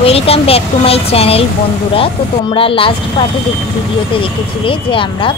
Welcome back to my channel বন্ধুরা। তো তোমরা লাস্ট পার্টে ভিডিওতে দেখেছিলে যে আমরা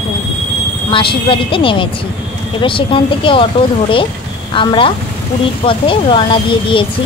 মাসির বাড়িতে নেমেছি। এবার সেখান থেকে অটো ধরে আমরা পুরীর পথে রওনা দিয়ে দিয়েছি।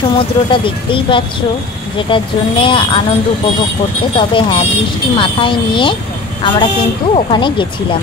সমুদ্রটা দেখতেই পাচ্ছ, যেটার জন্যে আনন্দ উপভোগ করতে। তবে হ্যাঁ বৃষ্টি মাথায় নিয়ে আমরা কিন্তু ওখানে গেছিলাম।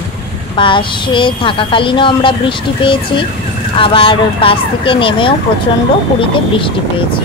বাসে থাকাকালীনও আমরা বৃষ্টি পেয়েছি। আবার বাস থেকে নেমেও প্রচণ্ড পুরীতে বৃষ্টি পেয়েছি।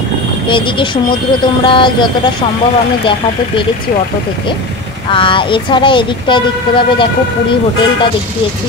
এদিকে সমুদ্র তোমরা যতটা সম্ভব আমি দেখাতে পেরেছি অটো থেকে। আর এছাড়া এদিকটায় দেখতে পাবে, দেখো পুরী হোটেলটা দেখিয়েছি,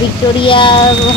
ভিক্টোরিয়া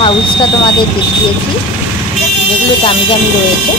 হাউসটা তোমাদের দেখিয়েছি, যেগুলো দামি দামি রয়েছে।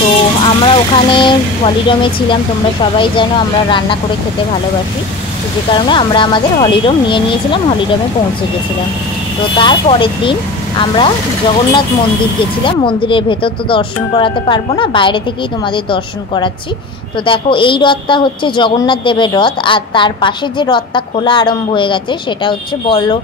তো আমরা ওখানে হলিডমে ছিলাম, তোমরা সবাই জানো আমরা রান্না করে খেতে ভালোবাসি। তো যে কারণে আমরা আমাদের হলিডম নিয়ে নিয়েছিলাম হলিডমে পৌঁছে গেছিলাম। তো তারপরের দিন আমরা জগন্নাথ মন্দির গেছিলাম। মন্দিরের ভেতর তো দর্শন করাতে পারব না, বাইরে থেকেই তোমাদের দর্শন করাচ্ছি। তো দেখো, এই রথটা হচ্ছে জগন্নাথ দেবের রথ, আর তার পাশে যে রথটা খোলা আরম্ভ হয়ে গেছে, সেটা হচ্ছে বল,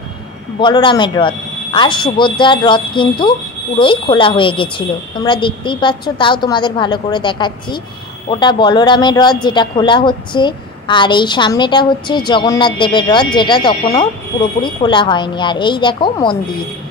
বলরামের রথ। আর সুভদ্রার রথ কিন্তু পুরোই খোলা হয়ে গেছিল। তোমরা দেখতেই পাচ্ছ, তাও তোমাদের ভালো করে দেখাচ্ছি। ওটা বলরামের রথ, যেটা খোলা হচ্ছে, আর এই সামনেটা হচ্ছে জগন্নাথ দেবের রথ, যেটা তখনও পুরোপুরি খোলা হয়নি। আর এই দেখো মন্দির।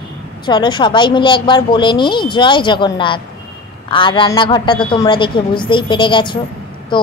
চলো সবাই মিলে একবার বলে নিই, জয় জগন্নাথ। আর রান্নাঘরটা তো তোমরা দেখে বুঝতেই পেরে গেছো। তো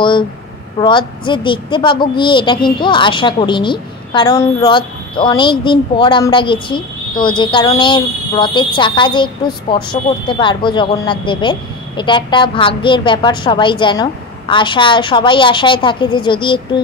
রথ যে দেখতে পাবো গিয়ে এটা কিন্তু আশা করিনি, কারণ রথ অনেক দিন পর আমরা গেছি। তো যে কারণে রথের চাকা যে একটু স্পর্শ করতে পারব জগন্নাথ দেবের, এটা একটা ভাগ্যের ব্যাপার সবাই যেন। আশা, সবাই আশায় থাকে যে যদি একটু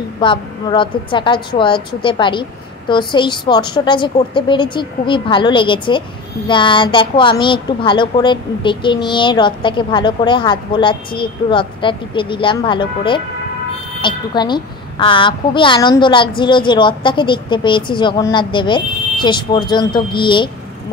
রথের চাকা ছুতে পারি তো সেই স্পর্শটা যে করতে পেরেছি খুবই ভালো লেগেছে। দেখো আমি একটু ভালো করে ডেকে নিয়ে রথটাকে ভালো করে হাত বোলাচ্ছি, একটু রথটা টিপে দিলাম ভালো করে একটুখানি। খুবই আনন্দ লাগছিল যে রথটাকে দেখতে পেয়েছি জগন্নাথ দেবের শেষ পর্যন্ত গিয়ে।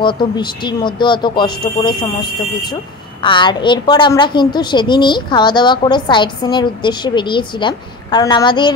অত বৃষ্টির মধ্যে অত কষ্ট করে সমস্ত কিছু। আর এরপর আমরা কিন্তু সেদিনই খাওয়া দাওয়া করে সাইট সিনের উদ্দেশ্যে বেরিয়েছিলাম। কারণ আমাদের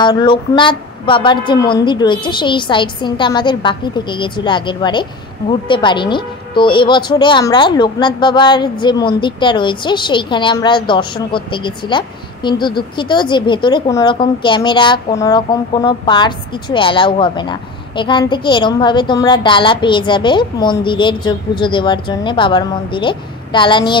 লোকনাথ বাবার যে মন্দির রয়েছে, সেই সাইট সিনটা আমাদের বাকি থেকে গেছিল আগের বারে। ঘুরতে পারিনি। তো এবছরে আমরা লোকনাথ বাবার যে মন্দিরটা রয়েছে, সেইখানে আমরা দর্শন করতে গেছিলাম। কিন্তু দুঃখিত যে ভেতরে কোনো রকম ক্যামেরা, কোনো রকম কোনো পার্টস কিছু অ্যালাউ হবে না। এখান থেকে এরমভাবে তোমরা ডালা পেয়ে যাবে মন্দিরের পুজো দেওয়ার জন্যে, বাবার মন্দিরে। ডালা নিয়ে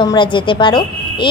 তোমরা যেতে পারো।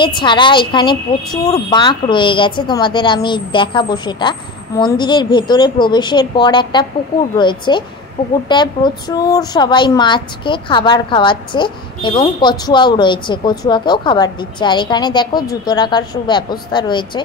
এছাড়া এখানে প্রচুর বাঁক রয়ে গেছে, তোমাদের আমি দেখাবো সেটা। মন্দিরের ভেতরে প্রবেশের পর একটা পুকুর রয়েছে। পুকুরটায় প্রচুর সবাই মাছকে খাবার খাওয়াচ্ছে এবং কচুয়াও রয়েছে, কচুয়াকেও খাবার দিচ্ছে। আর এখানে দেখো জুতো রাখার সুব্যবস্থা রয়েছে।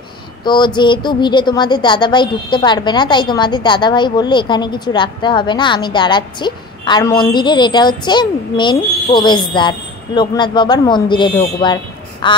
তো যেহেতু ভিড়ে তোমাদের দাদাভাই ঢুকতে পারবে না, তাই তোমাদের দাদাভাই বলল এখানে কিছু রাখতে হবে না, আমি দাঁড়াচ্ছি। আর মন্দিরের এটা হচ্ছে মেন প্রবেশদ্বার, লোকনাথ বাবার মন্দিরে ঢুকবার।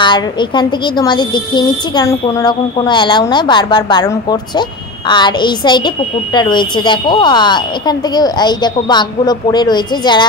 আর এখান থেকেই তোমাদের দেখিয়ে নিচ্ছি, কারণ কোনো রকম কোনো অ্যালাউ নয়, বারবার বারণ করছে। আর এই সাইডে পুকুরটা রয়েছে, দেখো এখান থেকে এই দেখো বাঁকগুলো পড়ে রয়েছে, যারা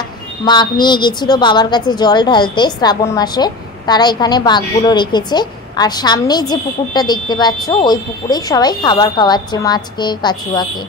বাঁক নিয়ে গেছিল বাবার কাছে জল ঢালতে শ্রাবণ মাসে, তারা এখানে বাঁকগুলো রেখেছে। আর সামনেই যে পুকুরটা দেখতে পাচ্ছ, ওই পুকুরেই সবাই খাবার খাওয়াচ্ছে মাছকে কাছুয়াকে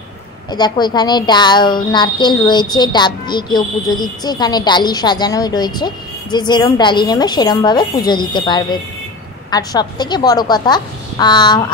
দেখো, এখানে ডা, নারকেল রয়েছে, ডাব দিয়ে কেউ পুজো দিচ্ছে, এখানে ডালি সাজানোই রয়েছে। যে যেরম ডালি নেমে সেরমভাবে পুজো দিতে পারবে। আর সব থেকে বড় কথা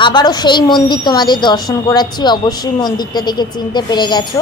আবারও সেই মন্দির তোমাদের দর্শন করাচ্ছি, অবশ্যই মন্দিরটা দেখে চিনতে পেরে গেছো।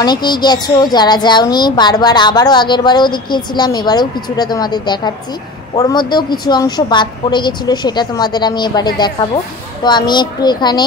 অনেকেই গেছো, যারা যাওনি, বারবার আবারও আগের বারেও দেখিয়েছিলাম, এবারেও কিছুটা তোমাদের দেখাচ্ছি। ওর মধ্যেও কিছু অংশ বাদ পড়ে গেছিল, সেটা তোমাদের আমি এবারে দেখাবো। তো আমি একটু এখানে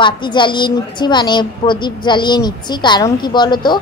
বাতি জ্বালিয়ে নিচ্ছি মানে প্রদীপ জ্বালিয়ে নিচ্ছি। কারণ কি বলো তো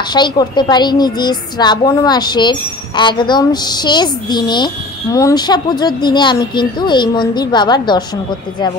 আশাই করতে পারিনি যে শ্রাবণ মাসের একদম শেষ দিনে, মনসা পুজোর দিনে আমি কিন্তু এই মন্দির বাবার দর্শন করতে যাব।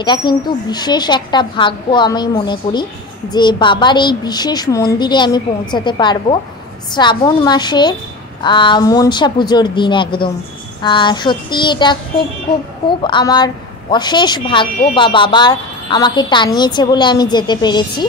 এটা কিন্তু বিশেষ একটা ভাগ্য আমি মনে করি যে বাবার এই বিশেষ মন্দিরে আমি পৌঁছাতে পারব। শ্রাবণ মাসের মনসা পুজোর দিন একদম। সত্যি এটা খুব খুব খুব আমার অশেষ ভাগ্য বা বাবা আমাকে টানিয়েছে বলে আমি যেতে পেরেছি।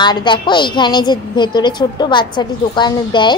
আর দেখো, এইখানে যে ভেতরে ছোট্ট বাচ্চাটি দোকান দেয়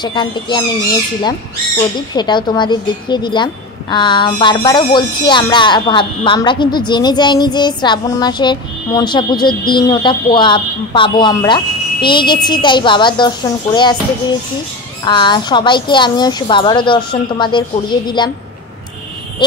সেখান থেকে আমি নিয়েছিলাম প্রদীপ, সেটাও তোমাদের দেখিয়ে দিলাম। বারবারও বলছি, আমরা আমরা কিন্তু জেনে যাইনি যে শ্রাবণ মাসের মনসা পুজোর দিন ওটা পাবো আমরা। পেয়ে গেছি, তাই বাবার দর্শন করে আসতে পেরেছি। সবাইকে আমিও বাবারও দর্শন তোমাদের করিয়ে দিলাম।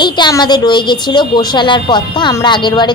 এইটা আমাদের রয়ে গেছিল গোশালার পথটা। আমরা আগেরবারে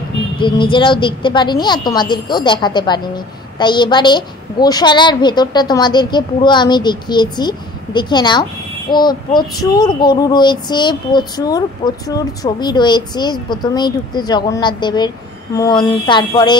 নিজেরাও দেখতে পারিনি আর তোমাদেরকেও দেখাতে পারিনি। তাই এবারে গোশালার ভেতরটা তোমাদেরকে পুরো আমি দেখিয়েছি। দেখে নাও। প্রচুর গরু রয়েছে, প্রচুর প্রচুর ছবি রয়েছে। প্রথমেই ঢুকতে জগন্নাথ দেবের মন, তারপরে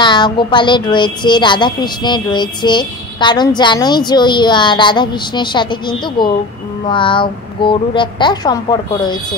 না, গোপালের রয়েছে, রাধাকৃষ্ণের রয়েছে। কারণ জানোই যে ওই রাধাকৃষ্ণের সাথে কিন্তু গরুর একটা সম্পর্ক রয়েছে।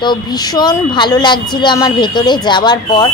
তো ভীষণ ভালো লাগছিল আমার ভেতরে যাওয়ার পর।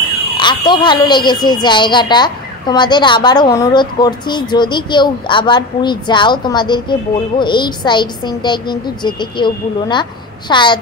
এত ভালো লেগেছে জায়গাটা। তোমাদের আবারও অনুরোধ করছি, যদি কেউ আবার পুরী যাও, তোমাদেরকে বলব, এই সাইড সিনটায় কিন্তু যেতে কেউ ভুলো না।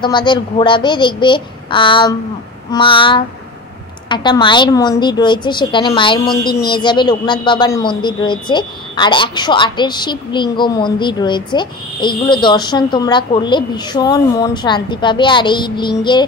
তোমাদের ঘোরাবে, দেখবে মা একটা মায়ের মন্দির রয়েছে, সেখানে মায়ের মন্দির নিয়ে যাবে, লোকনাথ বাবার মন্দির রয়েছে, আর একশো আটের শিবলিঙ্গ মন্দির রয়েছে। এইগুলো দর্শন তোমরা করলে ভীষণ মন শান্তি পাবে, আর এই লিঙ্গের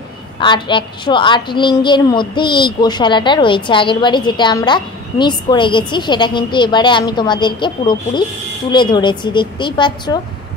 আট একশো আট লিঙ্গের মধ্যেই এই গোশালাটা রয়েছে। আগের বারে যেটা আমরা মিস করে গেছি, সেটা কিন্তু এবারে আমি তোমাদেরকে পুরোপুরি তুলে ধরেছি। দেখতেই পাচ্ছ,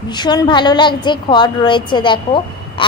ভীষণ ভালো লাগছে, খড় রয়েছে, দেখো।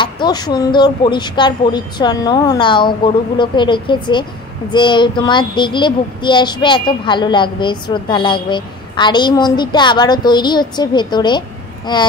এত সুন্দর, পরিষ্কার, পরিচ্ছন্ন না, ও গরুগুলোকে রেখেছে যে তোমার দেখলে ভক্তি আসবে, এত ভালো লাগবে, শ্রদ্ধা লাগবে। আর এই মন্দিরটা আবারও তৈরি হচ্ছে ভেতরে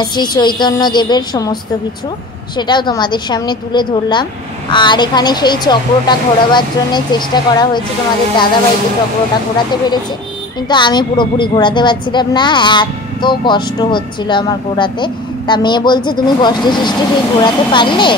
শ্রী চৈতন্য দেবের সমস্ত কিছু। সেটাও তোমাদের সামনে তুলে ধরলাম। আর এখানে সেই চক্রটা ঘোরাবার জন্য চেষ্টা করা হয়েছে। তোমাদের দাদাবাড়িতে চক্রটা ঘোরাতে পেরেছে। কিন্তু আমি পুরোপুরি ঘোরাতে পারছিলাম না। এত কষ্ট হচ্ছিল আমার ঘোরাতে। তা মেয়ে বলছে তুমি কষ্টে সৃষ্টি সেই ঘোরাতে পারলে?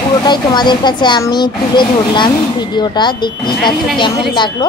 পুরোটাই তোমাদের কাছে আমি তুলে ধরলাম ভিডিওটা। দেখতেই পাচ্ছ কেমন লাগল?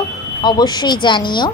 অবশ্যই জানিও।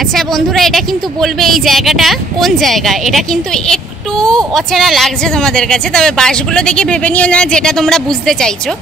আচ্ছা বন্ধুরা এটা কিন্তু বলবে এই জায়গাটা কোন জায়গা? এটা কিন্তু একটু অচেনা লাগছে তোমাদের কাছে তবে বাসগুলো দেখে ভেবে নিও না যেটা তোমরা বুঝতে চাইছো।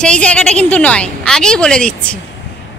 সেই জায়গাটা কিন্তু নয়, আগেই বলে দিচ্ছি।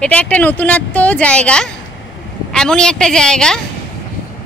এটা একটা নতুনত্ব জায়গা, এমনই একটা জায়গা।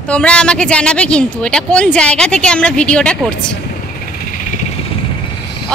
তোমরা আমাকে জানাবে কিন্তু এটা কোন জায়গা থেকে আমরা ভিডিওটা করছি।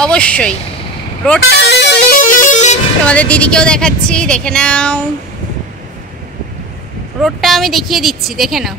অবশ্যই। রোডটা তোমাদের দিদিকেও দেখাচ্ছি, দেখে নাও। রোডটা আমি দেখিয়ে দিচ্ছি, দেখে নাও।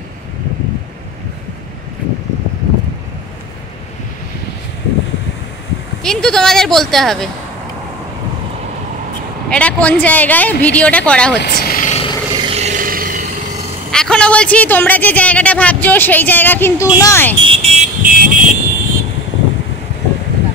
কিন্তু তোমাদের বলতে হবে। এটা কোন জায়গায় ভিডিওটা করা হচ্ছে? এখনও বলছি তোমরা যে জায়গাটা ভাবছ সেই জায়গা কিন্তু নয়।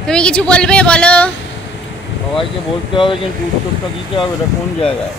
তুমি কিছু বলবে বলো? সবাইকে বলতে হবে কিন্তু উত্তরটা দিতে হবে এটা কোন জায়গায়?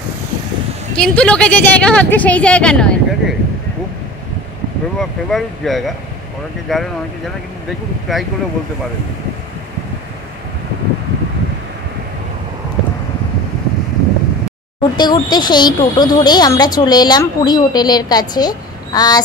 কিন্তু লোকে যে জায়গা ভাবছে সেই জায়গা নয়। ঠিক আছে? খুব ফেভারিট জায়গা। অনেকে জানেন অনেকে জানে কিন্তু দেখুন ট্রাই করে বলতে পারেন। ঘুরতে ঘুরতে সেই টোটো ধরেই আমরা চলে এলাম পুরী হোটেলের কাছে।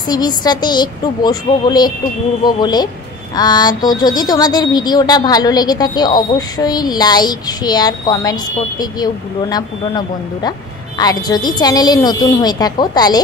সি বিচটাতে একটু বসবো বলে, একটু ঘুরবো বলে। তো যদি তোমাদের ভিডিওটা ভালো লেগে থাকে, অবশ্যই লাইক শেয়ার কমেন্টস করতে কেউ ভুলো না পুরনো বন্ধুরা। আর যদি চ্যানেলে নতুন হয়ে থাকো, তাহলে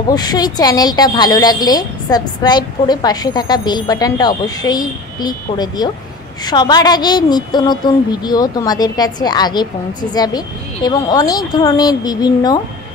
অবশ্যই চ্যানেলটা ভালো লাগলে সাবস্ক্রাইব করে পাশে থাকা বেল বাটনটা অবশ্যই ক্লিক করে দিও। সবার আগে নিত্য নতুন ভিডিও তোমাদের কাছে আগে পৌঁছে যাবে এবং অনেক ধরনের বিভিন্ন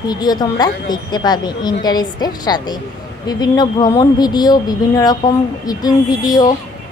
ভিডিও তোমরা দেখতে পাবে ইন্টারেস্টের সাথে। বিভিন্ন ভ্রমণ ভিডিও, বিভিন্ন রকম ইটিং ভিডিও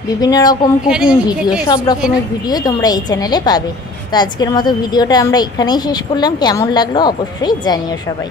বিভিন্ন রকম কুকিং ভিডিও সব রকমের ভিডিও তোমরা এই চ্যানেলে পাবে। তো আজকের মতো ভিডিওটা আমরা এখানেই শেষ করলাম। কেমন লাগল অবশ্যই জানিও সবাই।